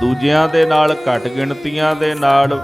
ਦੂਜਿਆਂ ਦੇ ਨਾਲ ਘੱਟ ਗਿਣਤੀਆਂ ਦੇ ਨਾਲ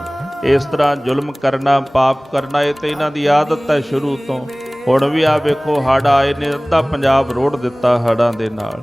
ਇਸ ਤਰ੍ਹਾਂ ਜ਼ੁਲਮ ਕਰਨਾ, ਪਾਪ ਕਰਨਾ, ਇਹ ਤੇ ਇਹਨਾਂ ਦੀ ਆਦਤ ਹੈ ਸ਼ੁਰੂ ਤੋਂ। ਹੁਣ ਵੀ ਆ ਵੇਖੋ, ਹੜ੍ਹ ਆਏ ਨੇ, ਅੱਧਾ ਪੰਜਾਬ ਰੋੜ ਦਿੱਤਾ ਹੜ੍ਹਾਂ ਦੇ ਨਾਲ।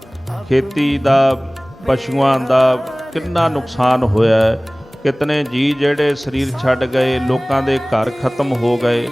ਖੇਤੀ ਦਾ, ਪਸ਼ੂਆਂ ਦਾ ਕਿੰਨਾ ਨੁਕਸਾਨ ਹੋਇਆ ਹੈ। ਕਿਤਨੇ ਜੀ ਜਿਹੜੇ ਸਰੀਰ ਛੱਡ ਗਏ, ਲੋਕਾਂ ਦੇ ਘਰ ਖਤਮ ਹੋ ਗਏ।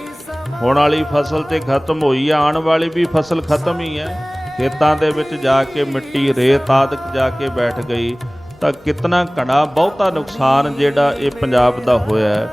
ਹੁਣ ਵਾਲੀ ਫਸਲ ਤੇ ਖਤਮ ਹੋਈ ਆ, ਆਉਣ ਵਾਲੀ ਵੀ ਫਸਲ ਖਤਮ ਹੀ ਹੈ। ਖੇਤਾਂ ਦੇ ਵਿੱਚ ਜਾ ਕੇ ਮਿੱਟੀ, ਰੇਤ ਆਦਿਕ ਜਾ ਕੇ ਬੈਠ ਗਈ। ਤਾਂ ਕਿਤਨਾ ਘਣਾ ਬਹੁਤਾ ਨੁਕਸਾਨ ਜਿਹੜਾ ਇਹ ਪੰਜਾਬ ਦਾ ਹੋਇਆ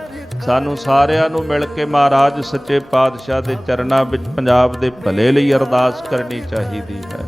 ਸਾਨੂੰ ਸਾਰਿਆਂ ਨੂੰ ਮਿਲ ਕੇ ਮਹਾਰਾਜ ਸੱਚੇ ਪਾਤਸ਼ਾਹ ਦੇ ਚਰਨਾਂ ਵਿੱਚ ਪੰਜਾਬ ਦੇ ਭਲੇ ਲਈ ਅਰਦਾਸ ਕਰਨੀ ਚਾਹੀਦੀ ਹੈ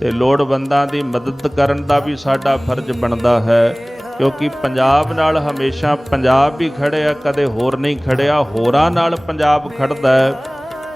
ਤੇ ਲੋੜਵੰਦਾਂ ਦੀ ਮਦਦ ਕਰਨ ਦਾ ਵੀ ਸਾਡਾ ਫਰਜ਼ ਬਣਦਾ ਹੈ, ਕਿਉਂਕਿ ਪੰਜਾਬ ਨਾਲ ਹਮੇਸ਼ਾ ਪੰਜਾਬ ਵੀ ਖੜਿਆ ਕਦੇ ਹੋਰ ਨਹੀਂ ਖੜਿਆ, ਹੋਰਾਂ ਨਾਲ ਪੰਜਾਬ ਖੜਦਾ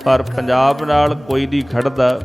ਪਰ ਪੰਜਾਬ ਨਾਲ ਕੋਈ ਨਹੀਂ ਖੜਦਾ।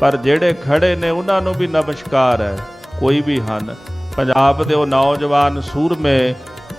ਪਰ ਜਿਹੜੇ ਖੜੇ ਨੇ, ਉਹਨਾਂ ਨੂੰ ਵੀ ਨਮਸਕਾਰ ਹੈ, ਕੋਈ ਵੀ ਹਨ। ਪੰਜਾਬ ਦੇ ਉਹ ਨੌਜਵਾਨ ਸੂਰਮੇ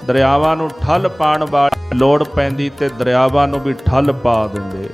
ਦਰਿਆਵਾਂ ਨੂੰ ਠੱਲ ਪਾਣ ਵਾਲੇ ਲੋੜ ਪੈਂਦੀ ਤੇ ਦਰਿਆਵਾਂ ਨੂੰ ਵੀ ਠੱਲ ਪਾ ਦਿੰਦੇ।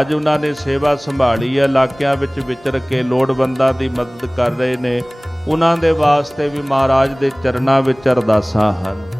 ਅੱਜ ਉਹਨਾਂ ਨੇ ਸੇਵਾ ਸੰਭਾਲੀ ਹੈ ਇਲਾਕਿਆਂ ਵਿੱਚ ਵਿਚਰ ਕੇ ਲੋੜਵੰਦਾਂ ਦੀ ਮਦਦ ਕਰ ਰਹੇ ਨੇ। ਉਹਨਾਂ ਦੇ ਵਾਸਤੇ ਵੀ ਮਹਾਰਾਜ ਦੇ ਚਰਨਾਂ ਵਿੱਚ ਅਰਦਾਸਾਂ ਹਨ।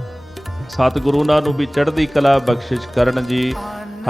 ਸਤਿਗੁਰੂ ਉਹਨਾਂ ਨੂੰ ਵੀ ਚੜ੍ਹਦੀ ਕਲਾ ਬਖਸ਼ਿਸ਼ ਕਰਨ ਜੀ।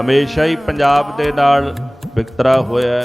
ਹਮੇਸ਼ਾ ਹੀ ਪੰਜਾਬ ਦੇ ਨਾਲ ਵਿਕਤਰਾ ਹੋਇਆ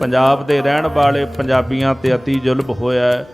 ਪੰਜਾਬ ਦੇ ਰਹਿਣ ਵਾਲੇ ਪੰਜਾਬੀਆਂ ਤੇ ਅਤੀ ਜ਼ੁਲਮ ਹੋਇਆ